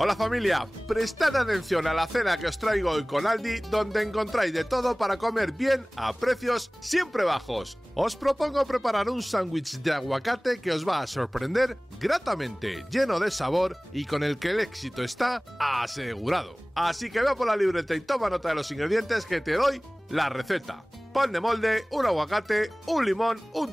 Hola familia, prestad atención a la cena que os traigo hoy con Aldi, donde encontráis de todo para comer bien a precios siempre bajos. Os propongo preparar un sándwich de aguacate que os va a sorprender gratamente, lleno de sabor y con el que el éxito está asegurado. Así que vea por la libreta y toma nota de los ingredientes que te doy la receta. Pan de molde, un aguacate, un limón, un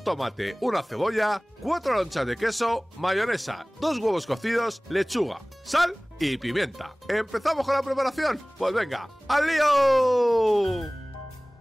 tomate, una cebolla, cuatro lonchas de queso, mayonesa, dos huevos cocidos, lechuga, sal y pimienta. ¿Empezamos con la preparación? Pues venga, ¡al lío!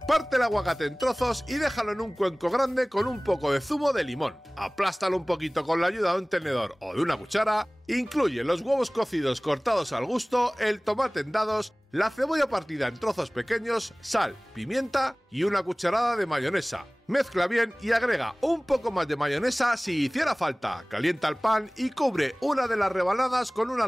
Parte el aguacate en trozos y déjalo en un cuenco grande con un poco de zumo de limón. Aplástalo un poquito con la ayuda de un tenedor o de una cuchara. Incluye los huevos cocidos cortados al gusto, el tomate en dados, la cebolla partida en trozos pequeños, sal, pimienta y una cucharada de mayonesa. Mezcla bien y agrega un poco más de mayonesa si hiciera falta. Calienta el pan y cubre una de las rebanadas con una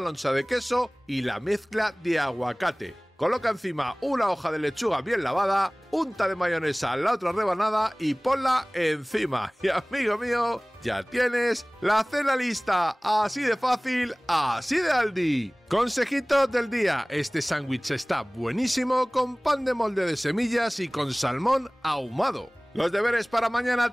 loncha de queso y la mezcla de aguacate. Coloca encima una hoja de lechuga bien lavada, unta de mayonesa la otra rebanada y ponla encima. Y amigo mío, ya tienes la cena lista. Así de fácil, así de Aldi. Consejitos del día. Este sándwich está buenísimo con pan de molde de semillas y con salmón ahumado. Los deberes para mañana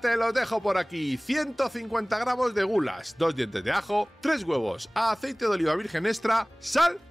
te los dejo por aquí. 150 gramos de gulas, dos dientes de ajo, tres huevos, aceite de oliva virgen extra, sal